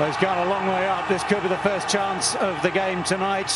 Well, he's gone a long way up. This could be the first chance of the game tonight.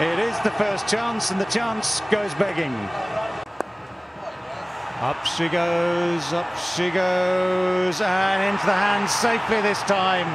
It is the first chance, and the chance goes begging. Up she goes, up she goes, and into the hands safely this time.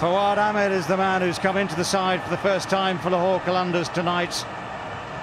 Fawad Ahmed is the man who's come into the side for the first time for Lahore Qalandars tonight.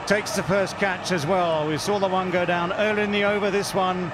Takes the first catch as well. We saw the one go down early in the over. This one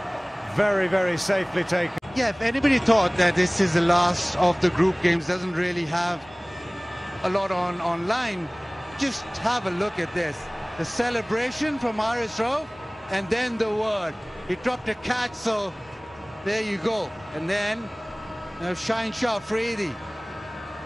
very, very safely taken. Yeah, if anybody thought that this is the last of the group games, doesn't really have a lot on online, just have a look at this. The celebration from Haris Rauf, and then the word. He dropped a catch, so there you go. And then you know, Shaheen Shah Afridi,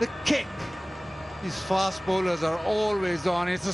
the kick. These fast bowlers are always on. It's a